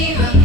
you